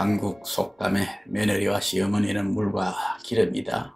한국 속담에 며느리와 시어머니는 물과 기름이다.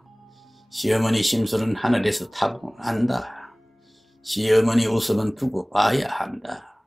시어머니 심술은 하늘에서 타고난다. 시어머니 웃음은 두고 봐야 한다.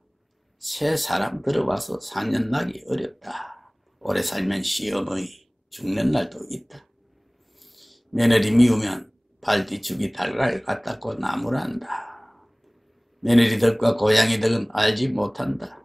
새 사람 들어와서 4년 나기 어렵다. 오래 살면 시어머니 죽는 날도 있다. 며느리 미우면 발뒤축이 달걀 같다고 나무란다. 며느리 덕과 고양이 덕은 알지 못한다.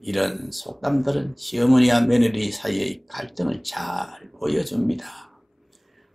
이런 속담들은 시어머니와 며느리 사이의 갈등을 잘 보여줍니다.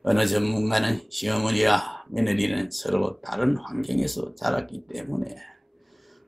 어느 전문가는 시어머니와 며느리는 서로 다른 환경에서 자랐기 때문에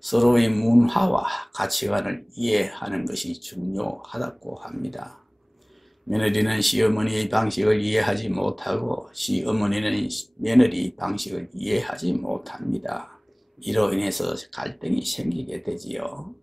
서로의 문화와 가치관을 이해하는 것이 중요하다고 합니다. 며느리는 시어머니의 방식을 이해하지 못하고 시어머니는 며느리 방식을 이해하지 못합니다. 이로 인해서 갈등이 생기게 되지요.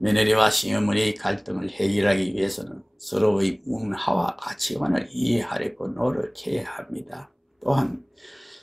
며느리와 시어머니의 갈등을 해결하기 위해서는 서로의 문화와 가치관을 이해하려고 노력해야 합니다. 또한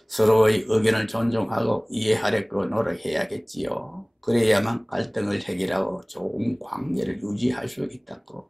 서로의 의견을 존중하고 이해하려고 노력해야겠지요. 그래야만 갈등을 해결하고 좋은 관계를 유지할 수 있다고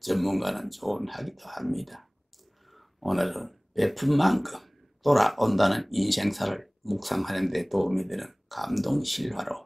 전문가는 조언하기도 합니다. 오늘은 베푼 만큼 돌아온다는 인생사를 묵상하는 데 도움이 되는 감동 실화로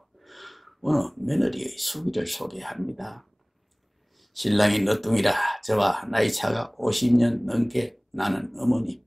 어느 며느리의 수기를 소개합니다. 신랑이 너뚱이라 저와 나이 차가 50년 넘게 나는 어머님.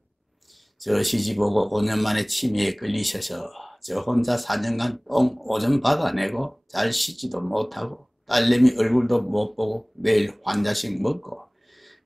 저 시집오고 5년 만에 치매에 걸리셔서 저 혼자 4년간 똥 오줌 받아내고 잘 씻지도 못하고 딸내미 얼굴도 못 보고 매일 환자씩 먹고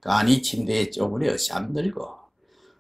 간이 침대에 쪼그려 잠들고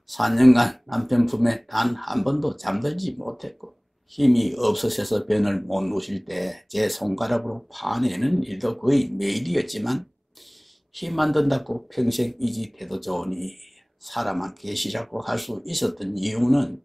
4년간 남편 품에 단 한 번도 잠들지 못했고 힘이 없으셔서 변을 못 누실 때 제 손가락으로 파내는 일도 거의 매일이었지만 힘 안 든다고 평생 이지태도 좋으니 사람만 계시라고 할 수 있었던 이유는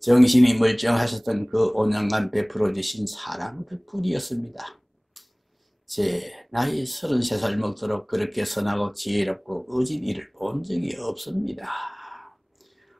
정신이 멀쩡하셨던 그 5년간 베풀어 주신 사랑 덕분이었습니다. 제 나이 33살 먹도록 그렇게 선하고 지혜롭고 의진 일을 본 적이 없습니다.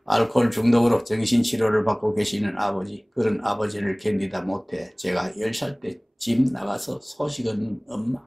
알코올 중독으로 정신치료를 받고 계시는 아버지, 그런 아버지를 견디다 못해 제가 10살 때 집 나가서 소식 없는 엄마,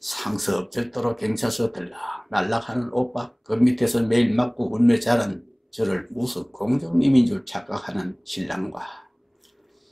상서업절도로 경찰서 들락 날락하는 오빠, 그 밑에서 매일 맞고 울며 자란 저를 무슨 공주님인 줄 착각하는 신랑과.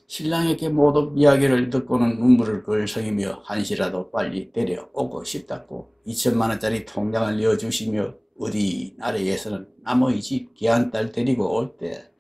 신랑에게 모든 이야기를 듣고는 눈물을 걸성이며 한시라도 빨리 데려오고 싶다고 2천만 원짜리 통장을 내어주시며 어디 나라에서는 남의 집 귀한 딸 데리고 올 때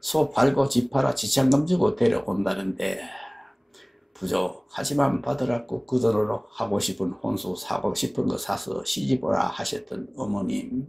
소 팔고 집 팔아 지참금 주고 데려온다는데 부족하지만 받으라고 그 돈으로 하고 싶은 혼수 사고 싶은 거 사서 시집오라 하셨던 어머님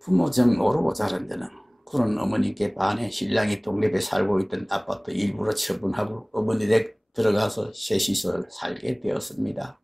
부모 정 모르고 자란 데는 그런 어머니께 반해 신랑이 독립에 살고 있던 아파트 일부러 처분하고 어머니 댁 들어가서 셋이서 살게 되었습니다.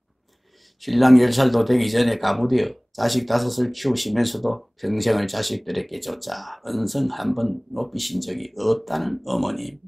신랑 10살도 되기 전에 가부되어 자식 다섯을 키우시면서도 평생을 자식들에게 조차 은성 한 번 높이신 적이 없다는 어머님.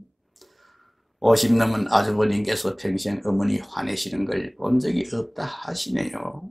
50 넘은 아주버님께서 평생 어머니 화내시는 걸 본 적이 없다 하시네요.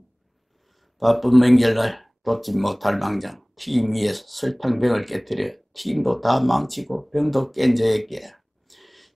바쁜 명절날 돕지 못할 망정 튀김 위에 설탕병을 깨뜨려 튀김도 다 망치고 병도 깬 저에게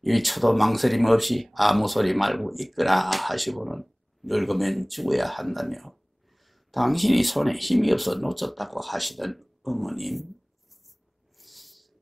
1초도 망설임 없이 아무 소리 말고 이끄라 하시고는 늙으면 죽어야 한다며 당신이 손에 힘이 없어 놓쳤다고 하시던 어머님.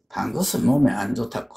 단 것은 몸에 안 좋다고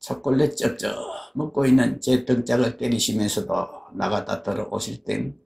초콜릿 쩍쩍 먹고 있는 제 등짝을 때리시면서도 나갔다 들어오실 땐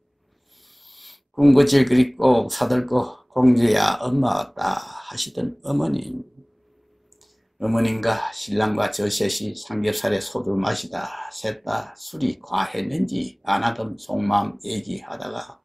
군것질 그리 꼭 사들고 공주야 엄마 왔다 하시던 어머님 어머님과 신랑과 저 셋이 삼겹살에 소주 마시다 셋다 술이 과했는지 안 하던 속마음 얘기하다가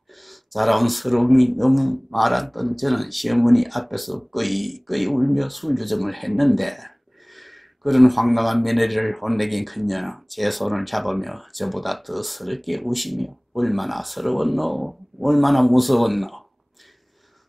자라온 서러움이 너무 많았던 저는 시어머니 앞에서 끄이끄이 울며 술주정을 했는데 그런 황당한 며느리를 혼내긴 큰녀는 제 손을 잡으며 저보다 더 서럽게 우시며 얼마나 서러웠노 얼마나 무서웠노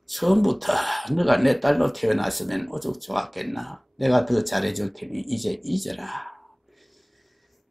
처음부터 너가 내 딸로 태어났으면 오죽 좋았겠나 내가 더 잘해줄 테니 이제 잊어라.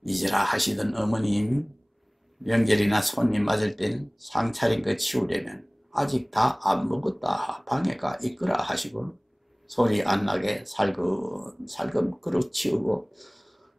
잊어라 하시던 어머님 명절이나 손님 맞을 땐 상 차린 거 치우려면 아직 다 안 먹었다 방에 가 있거라 하시고 소리 안 나게 살금살금 그릇 치우고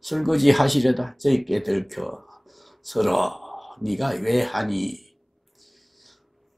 설거지 하시려다 저희께 들켜 서로 네가 왜 하니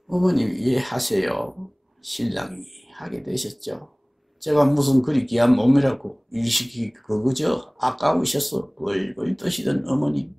어머님 이해하세요. 신랑이 하게 되셨죠. 제가 무슨 그리 귀한 몸이라고 일식이 그거죠. 아까우셔서 벌벌 떠시던 어머님.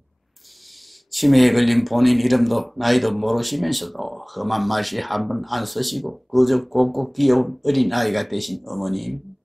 치매에 걸린 본인 이름도 나이도 모르시면서도 험한 말씨 한번 안 쓰시고 그저 곱고 귀여운 어린아이가 되신 어머님.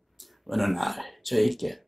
어느 날 저에게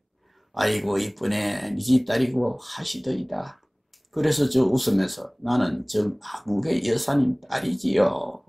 아이고 이쁘네 니 집딸이고 하시더이다. 그래서 저 웃으면서 나는 정 아무개 여사님 딸이지요.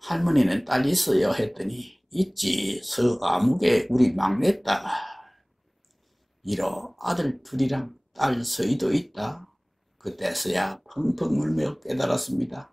할머니는 딸 있어요 했더니 있지 서 아무개 우리 막내딸. 이러 아들 둘이랑 딸 서희도 있다. 그때서야 펑펑 울며 깨달았습니다.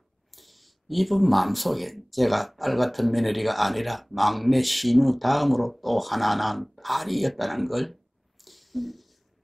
이분 마음속에 제가 딸 같은 며느리가 아니라 막내 신우 다음으로 또 하나 난 딸이었다는 걸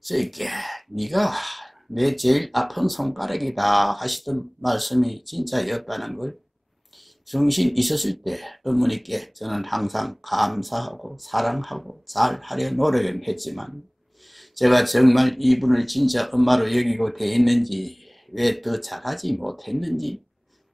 저에게 네가 내 제일 아픈 손가락이다 하시던 말씀이 진짜였다는 걸 정신 있었을 때 어머니께 저는 항상 감사하고 사랑하고 잘 하려 노력은 했지만 제가 정말 이분을 진짜 엄마로 여기고 대했는지 왜 더 잘하지 못했는지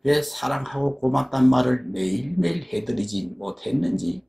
왜 사랑하고 고맙단 말을 매일매일 해드리지 못했는지.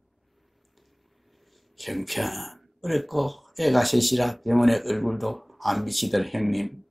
형편 어렵고 애가 셋이라 병원에 얼굴도 안 비치던 형님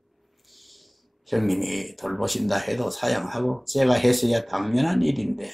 형님이 돌보신다 해도 사양하고 제가 했어야 당연한 일인데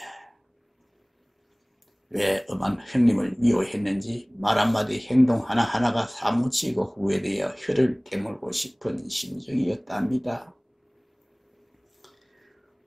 왜 엄한 형님을 미워했는지 말 한마디 행동 하나하나가 사무치고 후회되어 혀를 깨물고 싶은 심정이었답니다.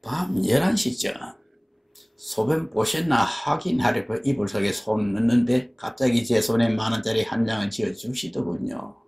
밤 11시쯤 소변 보셨나 확인하려고 이불 속에 손 넣는데 갑자기 제 손에 만원짜리 한 장을 지어 주시더군요.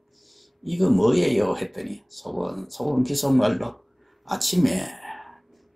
이거 뭐예요? 했더니 속은 속은 기속말로 아침에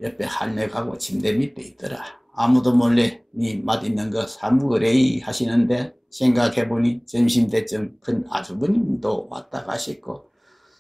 옆에 할매가고 침대 밑에 있더라. 아무도 몰래 니 맛있는 거 사먹으래이 하시는데 생각해보니 점심때쯤 큰 아주버님도 왔다 가셨고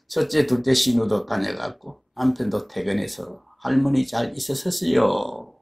첫째 둘째 신우도 다녀갔고 남편도 퇴근해서 할머니 잘 있었어요.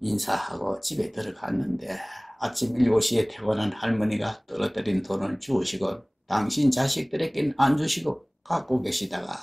인사하고 집에 들어갔는데 아침 7시에 퇴근한 할머니가 떨어뜨린 돈을 주우시고 당신 자식들에겐 안 주시고 갖고 계시다가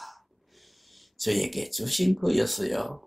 저에게 주신 거였어요.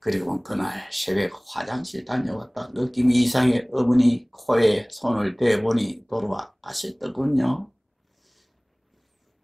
그리고 그날 새벽 화장실 다녀왔다 느낌이 이상해 어머니 코에 손을 대보니 돌아와 가셨더군요.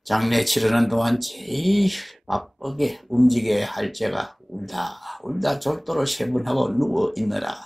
장례 치르는 동안 제일 바쁘게 움직여야 할 제가 울다 울다 졸도로 세분하고 누워있느라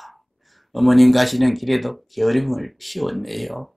어머님 가시는 길에도 겨림을 피웠네요.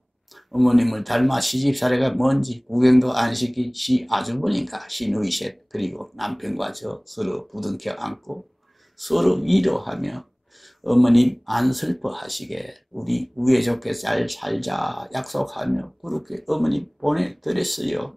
어머님을 닮아 시집사례가 뭔지 구경도 안 시킨 시 아주버님과 시누이셋 그리고 남편과 저 서로 부둥켜 안고 서로 위로하며 어머님 안 슬퍼하시게 우리 우애 좋게 잘 살자 약속하며 그렇게 어머님 보내드렸어요.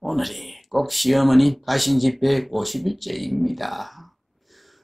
오늘이 꼭 시어머니 가신 지 150일째입니다.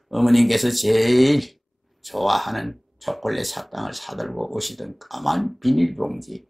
어머님께서 제일 좋아하는 초콜릿 사탕을 사들고 오시던 까만 비닐봉지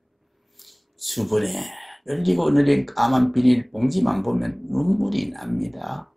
수분에 열리고 늘린 까만 비닐봉지만 보면 눈물이 납니다.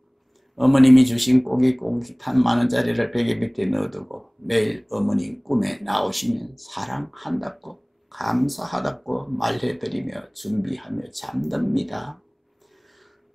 어머님이 주신 꼬깃꼬깃한 만원짜리를 베개 밑에 넣어두고 매일 어머님 꿈에 나오시면 사랑한다고 감사하다고 말해드리며 준비하며 잠듭니다.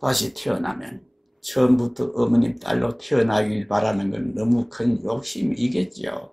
다시 태어나면 처음부터 어머님 딸로 태어나길 바라는 건 너무 큰 욕심이겠죠.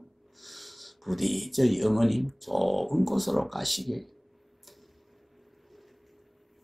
부디 저희 어머님 좋은 곳으로 가시길.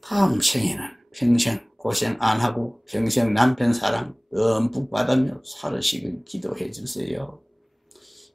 다음 생에는 평생 고생 안 하고 평생 남편 사랑 듬뿍 받으며 살으시길 기도해 주세요.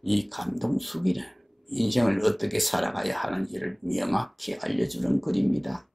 이 감동 수기는 인생을 어떻게 살아가야 하는지를 명확히 알려주는 글입니다.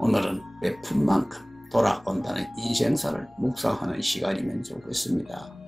오늘은 베푼 만큼 돌아온다는 인생사를 묵상하는 시간이면 좋겠습니다.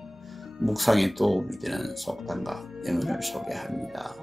묵상에 도움이 되는 속담과 명언을 소개합니다.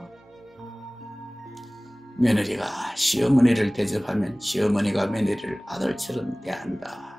며느리가 시어머니를 대접하면 시어머니가 며느리를 아들처럼 대한다.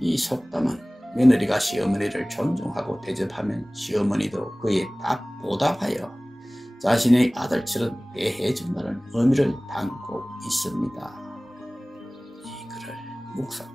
이 속담은 며느리가 시어머니를 존중하고 대접하면 시어머니도 그에 답 보답하여 자신의 아들처럼 대해준다는 의미를 담고 있습니다. 이 글을 묵상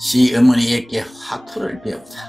시어머니에게 화투를 배우자.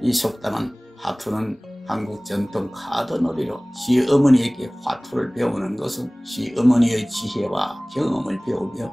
이 속담은 화투는 한국 전통 카드놀이로 시어머니에게 화투를 배우는 것은 시어머니의 지혜와 경험을 배우며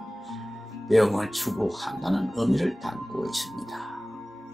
배움을 추구한다는 의미를 담고 있습니다.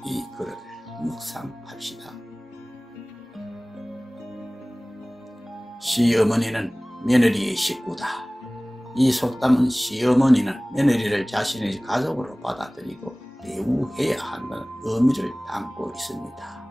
이 글을 묵상합시다. 시어머니는 며느리의 식구다. 이 속담은 시어머니는 며느리를 자신의 가족으로 받아들이고 배우해야 한다는 의미를 담고 있습니다.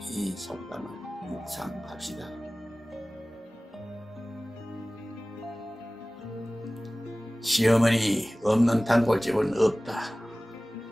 이 속담을 묵상합시다. 시어머니 없는 단골집은 없다.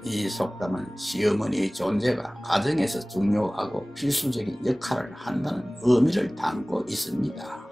이 속담은 시어머니의 존재가 가정에서 중요하고 필수적인 역할을 한다는 의미를 담고 있습니다.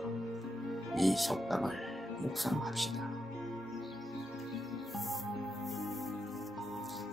이 속담을 묵상합시다.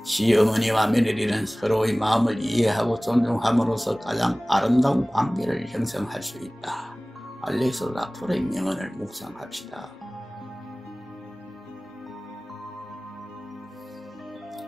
시어머니와 며느리는 서로의 마음을 이해하고 존중함으로써 가장 아름다운 관계를 형성할 수 있다. 알렉스 라프의 명언을 묵상합시다.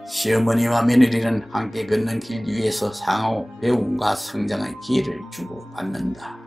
시어머니와 며느리는 함께 걷는 길 위에서 상호 배움과 성장의 기회를 주고받는다.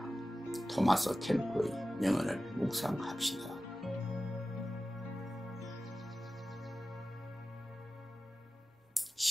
토마스 캠프의 명언을 묵상합시다.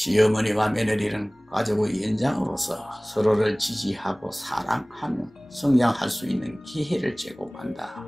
시어머니와 며느리는 가족의 연장으로서 서로를 지지하고 사랑하며 성장할 수 있는 기회를 제공한다.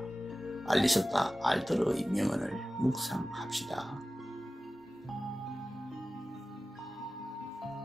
알리스타 알트르의 명언을 묵상합시다.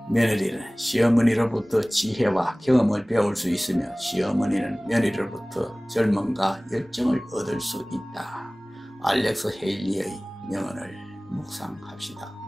며느리는 시어머니로부터 지혜와 경험을 배울 수 있으며 시어머니는 며느리로부터 젊음과 열정을 얻을 수 있다. 알렉스 헤일리의 명언을 묵상합시다.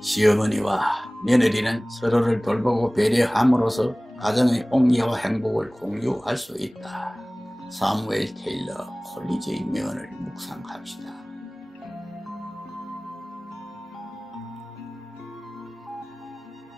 시어머니와 며느리는 서로를 돌보고 배려함으로써 가정의 옹기와 행복을 공유할 수 있다. 사무엘 테일러 콜리즈의 명언을 묵상합시다.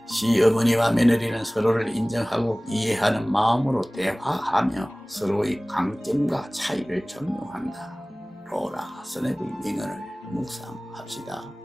시어머니와 며느리는 서로를 인정하고 이해하는 마음으로 대화하며 서로의 강점과 차이를 존중한다. 로라 스냅의 명언을 묵상합시다.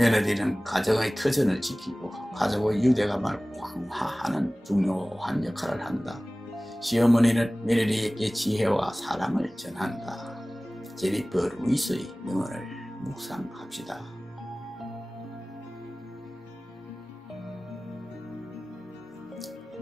며느리는 가정의 터전을 지키고 가족의 유대감을 광화하는 중요한 역할을 한다. 시어머니는 며느리에게 지혜와 사랑을 전한다. 제니퍼 루이스의 명언을 묵상합시다.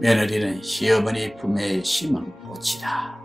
며느리는 시어머니 품에 심은 꽃이다.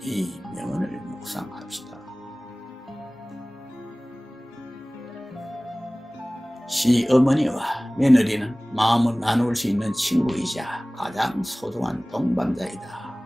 이 명언을 묵상합시다. 시어머니와 며느리는 마음을 나눌 수 있는 친구이자 가장 소중한 동반자이다.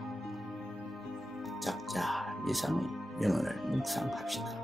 작자 미상의 영혼을 묵상합시다.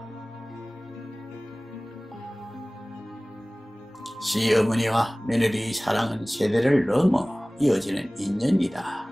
시어머니와 며느리의 사랑은 세대를 넘어 이어지는 인연이다.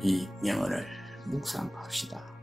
이 명언을 묵상합시다.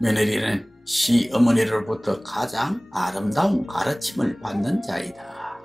며느리는 시어머니로부터 가장 아름다운 가르침을 받는 자이다.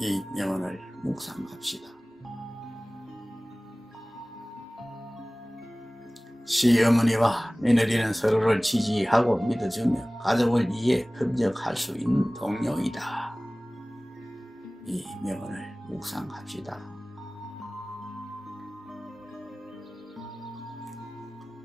이 명언을 묵상합시다. 시어머니와 며느리는 서로를 지지하고 믿어주며 가족을 위해 협력할 수 있는 동료이다. 이 명언을 묵상합시다.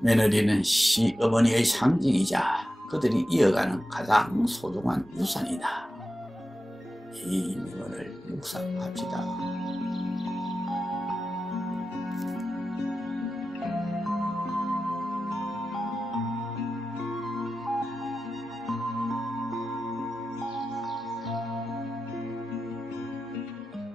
며느리는 시어머니의 상징이자 그들이 이어가는 가장 소중한 유산이다. 이 명언을 묵상합시다.